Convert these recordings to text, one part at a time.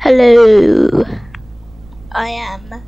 Hello. I am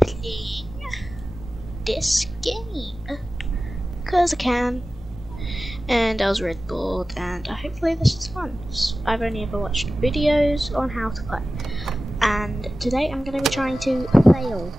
playing this game because I can. And I was Red Bulled, and I hopefully this is fun. I've only ever watched videos on how to play, and today I'm going to be trying to fail.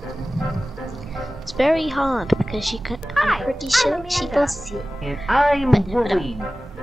It's very hard because you can. I'm pretty I'm sure she does you. And I'm But- but- Wooly.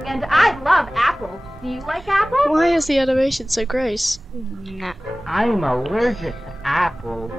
And I love apples. Do you like apples? Why is the animation so gross? Nah. I'm allergic to apples.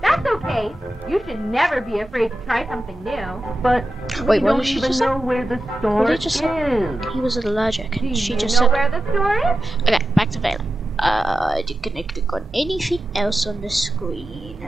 That's okay. You should never be afraid to try something new. But Wait, we what don't did she even just say? know where the store did you is. just say? He was allergic, Do and she you just know said. where the store is? Okay, back to failing. Uh, you can click on anything else on the screen.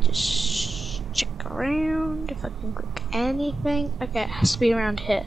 Just check around if I can click anything. Okay, it has to be around here.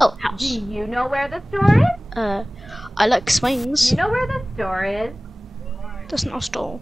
Oh, house. Do you know where the store is? Uh, I like Do swings. you know where the store is? That's not a store.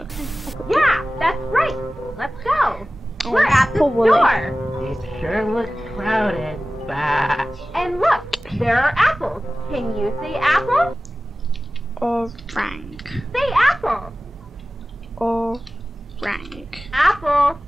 Okay. Yeah, that's right. Let's go. Oh, We're at the poor Wooly. store. It sure looks crowded. Bah. And look, there are apples. Can you see apple? Or rank. Say apple. Or rank. Apple.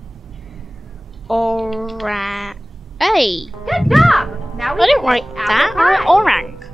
Or rank. Hey! Good job. Now we I didn't can write that. apple I wrote pie. orang.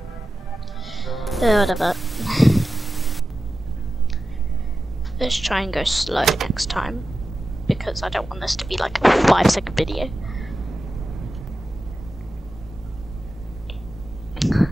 Uh, whatever. Let's try and go slow next time. Because I don't want this to be like a five second video.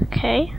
Okay.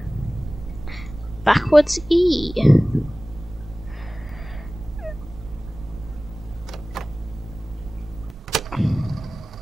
Backwards E.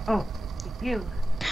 Oh, it's you.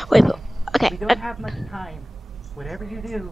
Wait, but, okay. We uh, don't have much time. Whatever you do,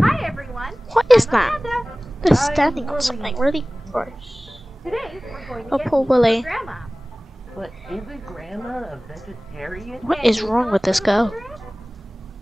Hi everyone. what is I'm that? Amanda. They're standing on something really gross. Today we're going to Oh, get poor Willie. Grandma. but isn't Grandma a vegetarian? What And is you wrong with this girl?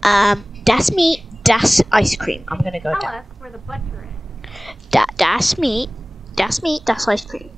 Um, that's meat, that's ice cream. I'm gonna go Tell down. us where the butcher is. That that's meat, that's meat, that's ice cream.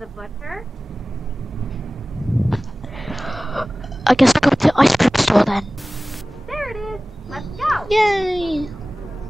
The butcher? I guess go to the ice cream store then. There it is. Let's go. Yay!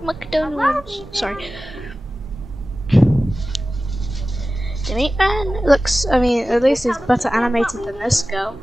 McDonald's. Sorry. The meat man looks, I mean, at least it's better animated than this girl.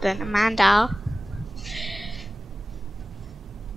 Than Amanda.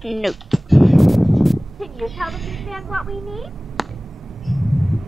Nope. Can you tell the meat man what we need?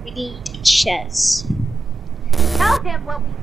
We need chess. Tell him what we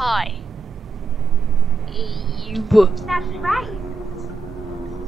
Pie. You. That's right.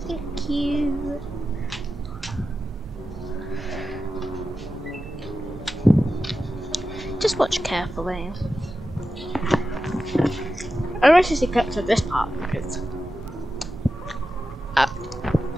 Thank you. Just watch carefully. I wish you could cut to this part because. Uh,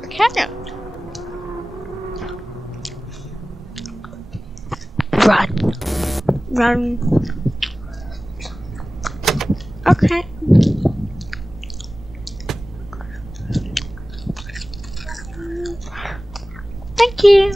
I can't. Run. Run. Okay. Thank you.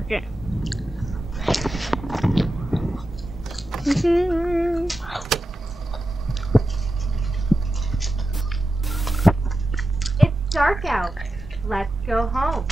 Okay. Mhm. It's dark out. Let's go home.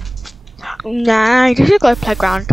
Nah, you should go playground.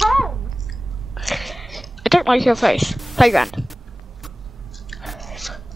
Home. I don't like your face. Playground. To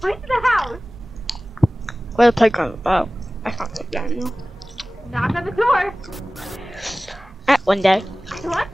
the house. Where the playground? Oh, I can't sit down now. Knock on the door. At one window. I want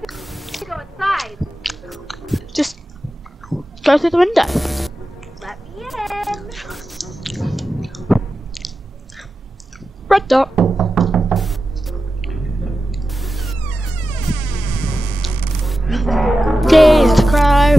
to go inside. Just go through the window. Let me in. Red dot.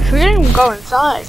Christ, we didn't even go inside.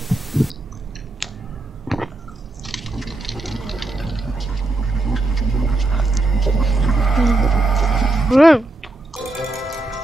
Mm.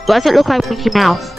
Why does it look like Mickey Mouse?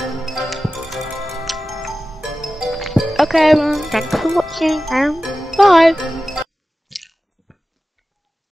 Okay, well, thanks for watching and bye.